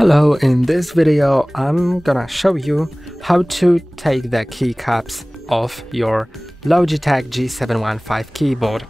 Hello, in this video I'm gonna show you how to take the keycaps off your Logitech G715 keyboard.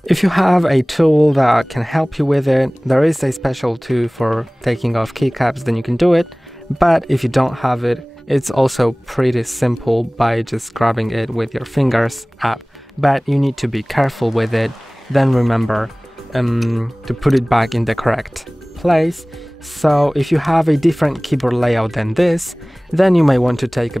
If you have a tool that can help you with it, there is a special tool for taking off keycaps, then you can do it. But if you don't have it, it's also pretty simple by just grabbing it with your fingers up. But you need to be careful with it. Then remember um, to put it back in the correct place. So if you have a different keyboard layout than this, then you may want to take a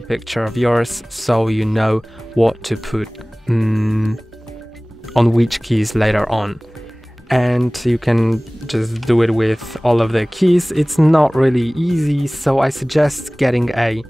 picture of yours so you know what to put um, on which keys later on. And you can just do it with all of the keys. It's not really easy, so I suggest getting a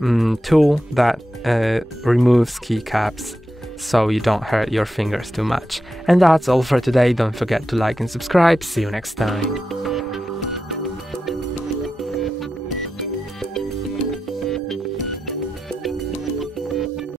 um, tool that uh, removes keycaps so you don't hurt your fingers too much. And that's all for today, don't forget to like and subscribe, see you next time.